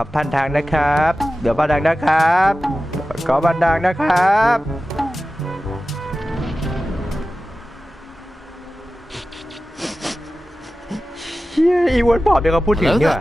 ขับพันทางนะครับ เดี๋ยวบันดังนะครับขอบันดังนะครับเชี่ยอีวนปอบเดี๋ยวเขาพูดถึงเนี่ย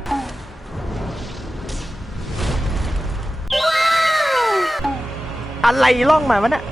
อะไรล่องมาวะเนี่ย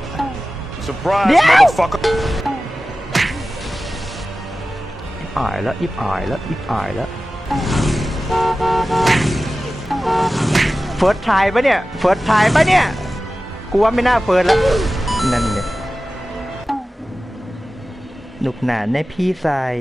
Surprise, Yeah. motherfucker. อิบอายแล้วอิบอายแล้วอิบอายแล้วเฟิร์สทายปะเนี่ยเฟิร์สทายปะเนี่ยกูว่าไม่น่าเฟิร์สแล้วนั่นเนี่ยหนุกหนานในพี่ทราย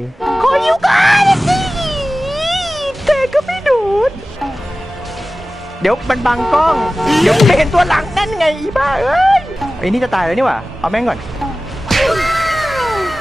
ขออยู่ก่อนสิแต่ก็ไม่ดูด เดี๋ยวมันบังกล้อง เดี๋ยวไม่เห็นตัวหลังนั่นไงอีบ้าเอ้ยไอ้นี่จะตายแล้วนี่หว่า เอาแม่งก่อน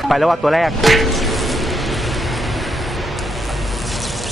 ไปแล้วว่าตัวแรก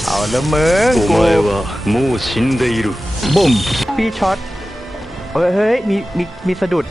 เอา แล้วมึงกูบุ่มปีช็อตเฮ้ยมีมีมีสะดุด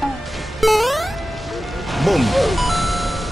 บุ่ม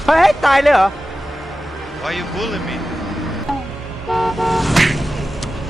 เฮ้ย ตายเลยเหรอ Why you bullying me?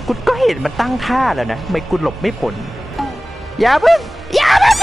กูก็เห็นมันตั้งท่าแล้วนะทำไม่กูหลบไม่ผลอย่าเพิ่งอย่าเพิ่ง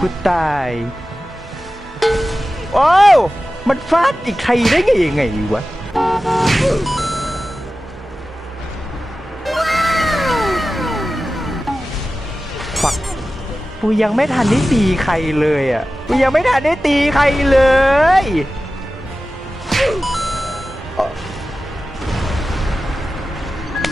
กูตาย โอ้มันฟาดอีกใครได้ไงยังไงวะ ฝักกูยังไม่ทันได้ตีใครเลยอะกูยังไม่ทันได้ตีใครเลย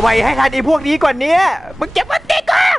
ไว้ให้ทันไอ้พวกนี้ก่อนเนี้ยมึงเก็บมันติดก่อน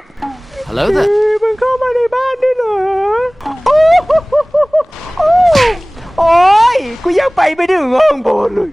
Hello เอ้ยมึงเข้ามาในบ้านได้เหรอโอ้โหโอ้โหโอ้ยกูยังไปไม่ถึงห้องบนเลย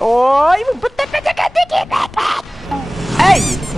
โอ้ยมึงปุ๊บปุ๊บปุ๊บปุ๊บปุ๊บปุ๊บปุ๊บเอ้ย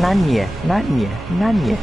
นั่นเนี่ย นั่นเนี่ย นั่นเนี่ย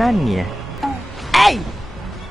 นั่นเนี่ย เอ้ย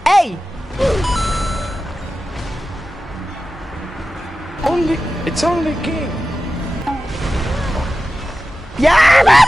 เอ้ย Only, it's only game. อย่าแบบ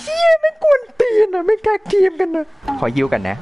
เชี่ยไม่กวนตีนนะไม่แท็กทีมกันนะขอยิวกันนะ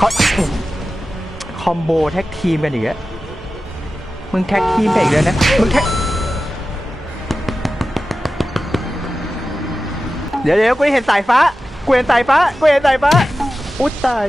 ขอคอมโบแท็กทีมกันอีกแล้วมึงแท็กทีมไปอีกแล้วนะ มึงแท็ก เดี๋ยวเดี๋ยวกูเห็นสายฟ้ากูเห็นสายฟ้ากูเห็นสายฟ้าอุ้ยตาย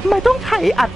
ทไมต้องไถอัด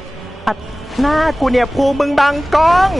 อัดหน้ากูเนี่ยภูมึงบังกล้อง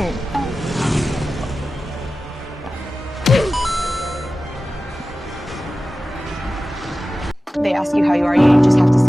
They ask you how you are you just have to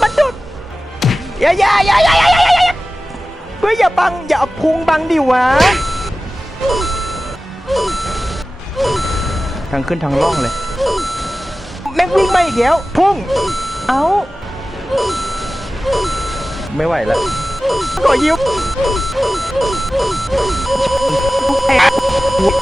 มันดุดอย่าอย่าอย่าอย่าอย่าอย่าอย่ากูอย่าบังอย่าพุงบังดิวะ ทางขึ้นทางล่องเลย แม่งวิ่งมาอีกแล้ว พุ่ง เอา ไม่ไหวแล้วขอยิว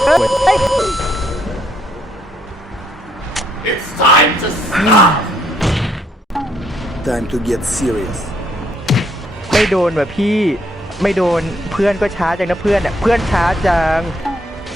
เฮ้ย Time to get serious. ไม่โดนว่ะพี่ไม่โดนเพื่อนก็ช้าจังนะเพื่อนอะเพื่อนช้าจัง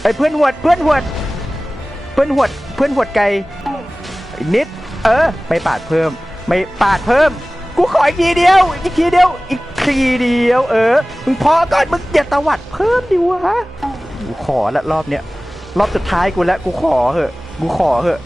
ไอ้ยเพื่อนหวดเพื่อนหวด เพื่อนหวดเพื่อนหวดไกลอีกนิด เออ ไม่ปาดเพิ่ม ไม่ปาดเพิ่ม กูขออีกทีเดียว อีกทีเดียว อีกทีเดียว เออ มึงพอก่อน มึงอย่าตวัดเพิ่มดิวะกูขอละรอบเนี้ย รอบสุดท้ายกูละกูขอเหอะ กูขอเหอะ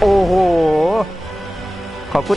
โอ้โห ขอกู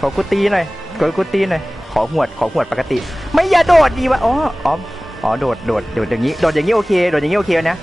ขอกูตีหน่อย ขอกูตีหน่อย ขอหวด ขอหวดปกติ ไม่อย่าโดดดีวะ อ๋อ อ๋ออ๋อโดด โดด โดดอย่างนี้ โดดอย่างนี้โอเค โดดอย่างนี้โอเคนะ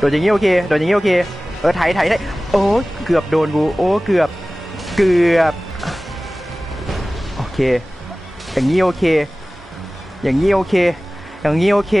โดดอย่างนี้โอเค โดดอย่างนี้โอเค เออไถไถไถโอ้เกือบโดนกู โอ้ เกือบ เกือบ โอเค อย่างนี้โอเค อย่างนี้โอเค อย่างนี้โอเค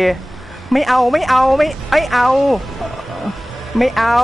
ไม่เอา ไม่เอา ไม่ ไม่เอา ไม่เอา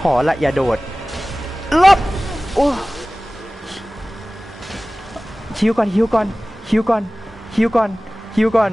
ขอละอย่าโดดลบโอ้ฮิวก่อนฮิวก่อนฮิวก่อนฮิวก่อนฮิวก่อน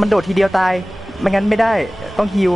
มันโดดทีเดียวตาย ไม่งั้นไม่ได้ต้องฮิว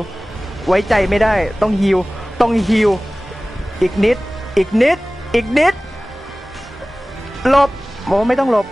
ไว้ใจไม่ได้ต้องฮิวต้องฮิวอีกนิด อีกนิด อีกนิดหลบบอกว่าไม่ต้องหลบ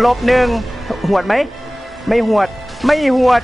หลบหนึ่งหวดไหม ไม่หวด ไม่หวด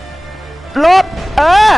ลบเออ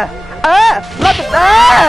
เออลบเออ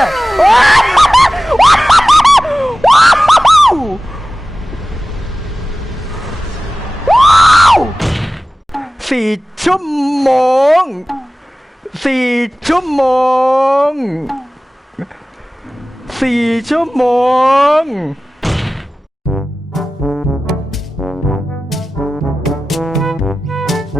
สี่ ชั่วโมงสี่ชั่วโมงสี่ชั่วโมง